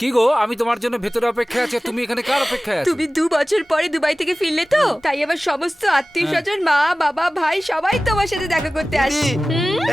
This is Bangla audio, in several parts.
কি গো? আমি তোমার জন্য ভেতরে অপেক্ষায় আছি আর তুমি এখানে কার অপেক্ষায় আছো? তুমি দু বছর পরে দুবাই থেকে ফিরলে তো? তাই আবার সমস্ত আত্মীয় স্বজন মা বাবা ভাই সবাই তোমার সাথে দেখা করতে আসে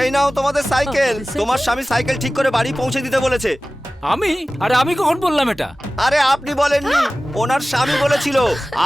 এই নাও তোমাদের সাইকেল। তোমার স্বামী সাইকেল ঠিক করে বাড়ি পৌঁছে দিতে বলেছে। আমি? আরে আমি কখন বললাম এটা? আরে আপনি বলেননি ওনার স্বামী বলেছিল।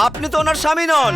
আপনি তো ওনার স্বামী নন।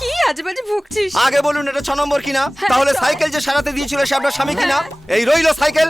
কি আজে বাজে ভুগছিস? আগে বলুন এটা ছ নম্বর কিনা? তাহলে সাইকেল যে সারাতে দিয়েছিল সে আপনার স্বামী কিনা? এই রইল সাইকেল।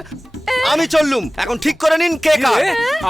আমি চললুম। এখন ঠিক করে নিন কে কি কার।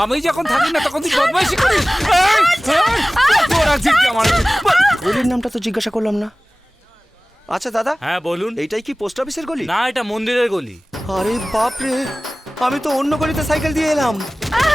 আমি যখন থাকি না তখন তুই বদমাইশি করিস? এই, এই, তোরা জিজ্ঞে আমার গলির নামটা তো জিজ্ঞাসা করলাম না। আচ্ছা দাদা হ্যাঁ বলুন। এইটাই কি পোস্ট অফিসের গলি? না এটা মন্দিরের গলি। আরে বাপ রে আমি তো অন্য গলিতে সাইকেল দিয়ে এলাম।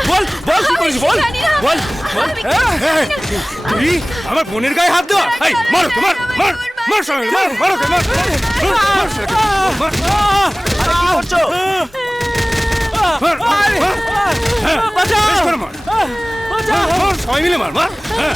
বল বল কি করিস বল বল বল। হ্যাঁ, হ্যাঁ, তুই আমার বোনের গায়ে হাত দেওয়া? এই মারো মার মার মার সবাই মার মারো মার মার, মার মার করছ? মার মার, মার হ্যাঁ, বেশ করে মার। মার, সবাই মিলে মার মার হ্যাঁ।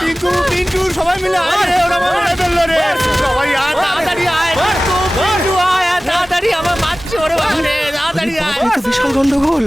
টিঙ্কু পিন্টু সবাই মিলে আয়। রে ওরা মারা ফেলল রে। সবাই আয় তাড়াতাড়ি আয়। টিঙ্কু পিন্টু আয় তাড়াতাড়ি আমার মারছে ওরে বাবা রে তাড়াতাড়ি আয়। বিশাল গন্ডগোল।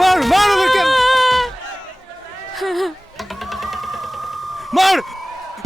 মার মার ওদেরকে। মার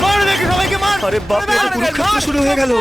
মার ওদেরকে সবাইকে মার। আরে বাপ রে কুরুক্ষেত্র শুরু হয়ে গেল।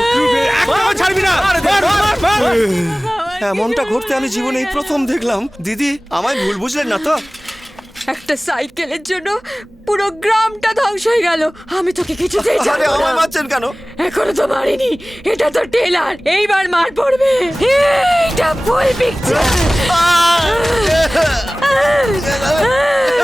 একটাও ছাড়বি না। মার মার। মার। এমনটা ঘটতে আমি জীবনে এই প্রথম দেখলাম। দিদি আমায় ভুল বুঝলেন না তো? একটা সাইকেলের জন্য পুরো গ্রামটা ধ্বংস হয়ে গেল। আমি তোকে কিছুতেই ছাড়বো আমায় মারছেন কেন? এখনও তো মারিনি। এটা তো টেলার। এইবার মার পড়বে। এইটা ফুল পিকচার